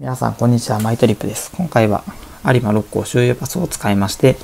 皆さん、こんにちは。マイトリップです。今回は有馬六甲周遊バスを使いまして、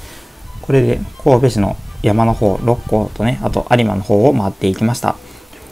これで神戸市の山の方、六甲とね、あと有馬の方を回っていきました。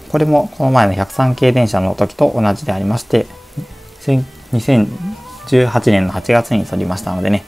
これもこの前の103系電車の時と同じでありまして、2018年の8月に撮りましたのでね、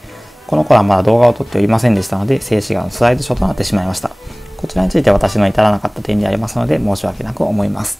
この頃はまだ動画を撮っておりませんでしたので、静止画のスライドショーとなってしまいました。こちらについて私の至らなかった点でありますので、申し訳なく思います。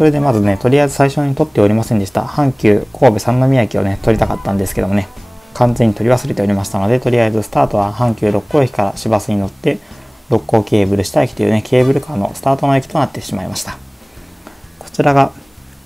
それでまずね、とりあえず最初に撮っておりませんでした。阪急神戸三宮駅をね、撮りたかったんですけどもね、完全に撮り忘れておりましたので、とりあえずスタートは阪急六甲駅から市バスに乗って、六甲ケーブル下駅というね、ケーブルカーのスタートの駅となってしまいました。こちらが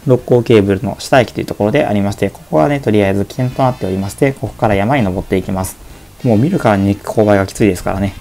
六甲ケーブルの下駅というところでありまして、ここがね、とりあえず危険となっておりまして、ここから山に登っていきます。もう見るからに勾配がきついですからね。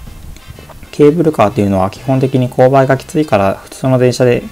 ケーブルカーというのは基本的に勾配がきついから普通の電車で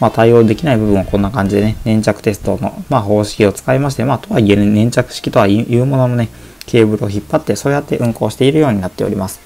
まあ、対応できない部分をこんな感じでね、粘着テストの、まあ、方式を使いまして、まあ、とはいえ、ね、粘着式とはいうもののね、ケーブルを引っ張ってそうやって運行しているようになっております。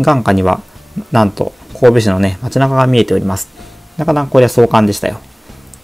眼下には、なんと、神戸市のね、街中が見えております。なかなかこれは壮観でしたよ。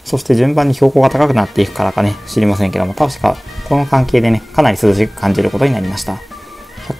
そして順番に標高が高くなっていくからかね、知りませんけども、確かこの関係でね、かなり涼しく感じることになりました。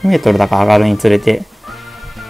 100メートル高上がるにつれて、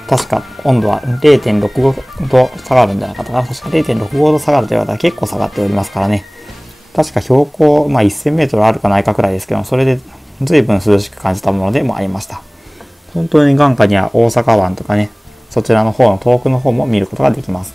確か温度は0.65度下がるんじゃなかったかな。確か0.65度下がると言われたら結構下がっておりますからね。確か標高、まあ、1000メートルあるかないかくらいですけど、それで随分涼しく感じたものでもありました。本当に眼下には大阪湾とかね、そちらの方の遠くの方も見ることができます。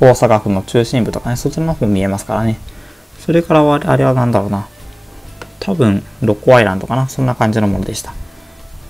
大阪府の中心部とかね、そちらの方も見えますからね。それからあれは何だろうな。多分、六甲アイランドかな。そんな感じのものでした。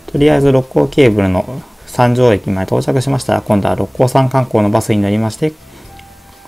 とりあえず六甲ケーブルの三条駅まで到着しましたら、今度は六甲山観光のバスに乗りまして、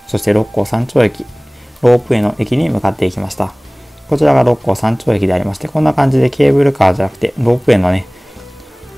そして六甲山頂駅、ロープウェイの駅に向かっていきました。こちらが六甲山頂駅でありまして、こんな感じでケーブルカーじゃなくて、ロープウェイのね、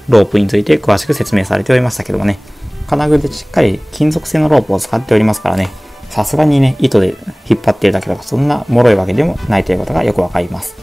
ロープについて詳しく説明されておりましたけどもね、金具でしっかり金属製のロープを使っておりますからね、さすがにね、糸で引っ張っているだけとか、そんな脆いわけでもないということがよくわかります。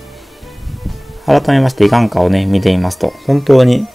改めまして、眼下をね、見てみますと、本当に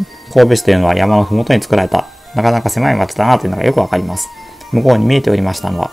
神戸市というのは山の麓に作られた、なかなか狭い町だなというのがよくわかります。向こうに見えておりましたのは、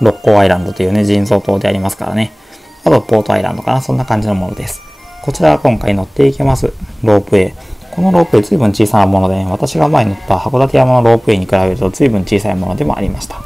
六甲アイランドというね、人造島でありますからね。あと、ポートアイランドかな、そんな感じのものです。こちらは今回乗っていきます、ロープウェイ。このロープウェイ随分小さなもので、ね、私が前に乗った函館山のロープウェイに比べると随分小さいものでもありました。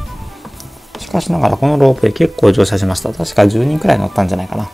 しかしながらこのロープウェイ結構乗車しました。確か10人くらい乗ったんじゃないかな。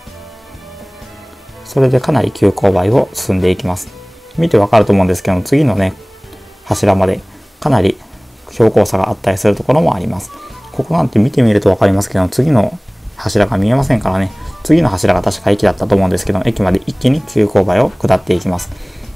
それでかなり急勾配を進んでいきます。見てわかると思うんですけど次のね柱までかなり標高差があったりするところもあります。ここなんて見てみると分かりますけど次の柱が見えませんからね。次の柱が確か駅だったと思うんですけど駅まで一気に急勾配を下っていきます。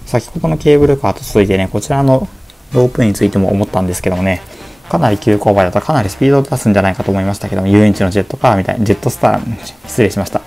先ほどのケーブルカーと続いてねこちらのロープについても思ったんですけどもねかなり急勾配だとかなりスピードを出すんじゃないかと思いましたけども遊園地のジェットカーみたいなジェットスター失礼しました。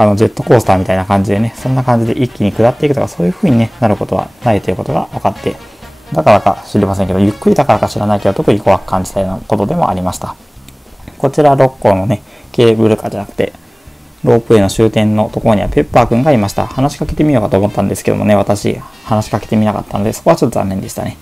あの、ジェットコースターみたいな感じでね、そんな感じで一気に下っていくとか、そういう風に、ね、なることはないということが分かって、だからか知りませんけど、ゆっくりだからか知らないけど、特に怖く感じたようなことでもありました。こちら6個のね、ケーブルカーじゃなくて、ロープウェイの終点のところにはペッパーくんがいました。話しかけてみようかと思ったんですけどもね、私、話しかけてみなかったので、そこはちょっと残念でしたね。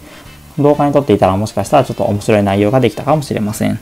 動画に撮っていたらもしかしたらちょっと面白い内容ができたかもしれません。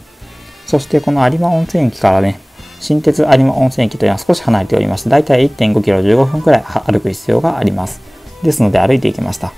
そしてこの有馬温泉駅からね、新鉄有馬温泉駅というのは少し離れておりまして、だいたい1.5キロ15分くらい歩く必要があります。ですので歩いていきました。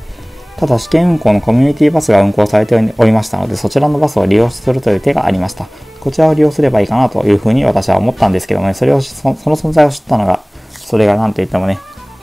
ただ試験運行のコミュニティバスが運行されておりましたので、そちらのバスを利用するという手がありました。こちらを利用すればいいかなというふうに私は思ったんですけどもね、それをその存在を知ったのが、それが何といってもね、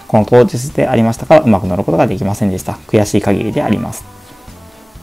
この当日でありましたからうまく乗ることができませんでした。悔しい限りであります。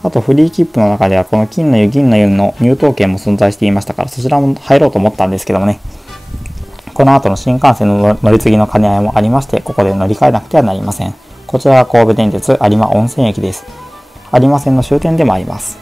あとフリーキップの中ではこの金の湯、銀の湯の入湯券も存在していましたから、そちらも入ろうと思ったんですけどもね、この後の新幹線の乗り継ぎの兼ね合いもありまして、ここで乗り換えなくてはなりません。こちらは神戸電鉄有馬温泉駅です。有馬線の終点でもあります。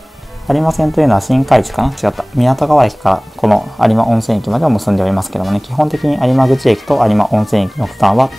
有馬線というのは新海地かな？違った。港川駅からこの有馬温泉駅までを結んでおりますけどもね、基本的に有馬口駅と有馬温泉駅の区間は、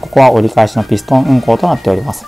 ここは折り返しのピストン運行となっております。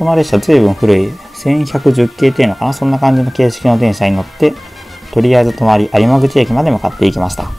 この列車随分古い1110系っていうのかな？そんな感じの形式の電車に乗って、とりあえず隣有馬口駅まで向かっていきました。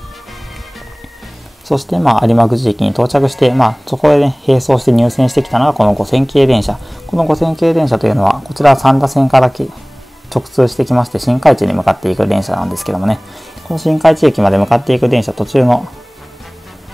そして、まあ、有馬口駅に到着して、まあ、そこでね、並走して入線してきたのがこの5000系電車。この5000系電車というのは、こちらは三田線から直通してきまして、新海地に向かっていく電車なんですけどもね、この新海地駅まで向かっていく電車途中の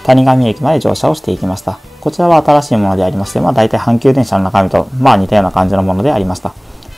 谷上駅まで乗車をしていきました。こちらは新しいものでありまして、まあ大体阪急電車の中身とまあ似たような感じのものでありました。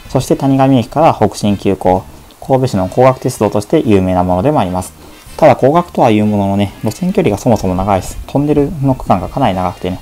そして谷上駅から北新急行、神戸市の工学鉄道として有名なものでもあります。ただ工学とはいうもののね、路線距離がそもそも長いです。トンネルの区間がかなり長くてね。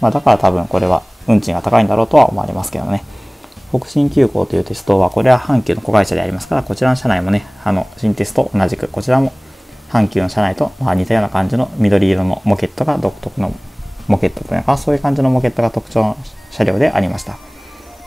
まあだから多分これは運賃が高いんだろうとは思われますけどね。北新急行という鉄道は、これは阪急の子会社でありますから、こちらの車内もね、あの、新鉄と同じく、こちらも阪急の車内と、まあ、似たような感じの緑色のモケットが独特のモケットというか、そういう感じのモケットが特徴の車両でありました。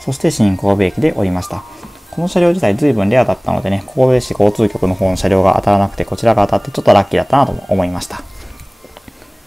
そして新神戸駅で降りました。この車両自体随分レアだったのでね、神戸市交通局の方の車両が当たらなくて、こちらが当たってちょっとラッキーだったなと思いました。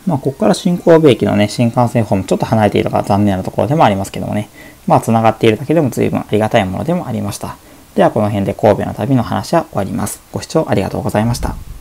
まあ、ここから新神戸駅のね、新幹線ホームちょっと離れているのが残念なところでもありますけどもね、まあ、繋がっているだけでも随分ありがたいものでもありました。では、この辺で神戸の旅の話は終わります。ご視聴ありがとうございました。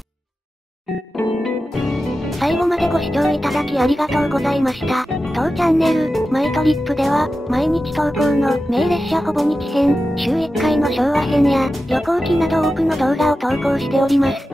視聴いただきありがとうございました。当チャンネル、マイトリップでは、毎日投稿の名列車ほぼ日編、週1回の昭和編や、旅行記など多くの動画を投稿しております。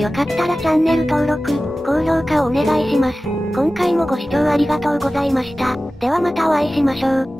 よかったらチャンネル登録、高評価をお願いします。今回もご視聴ありがとうございました。ではまたお会いしましょう。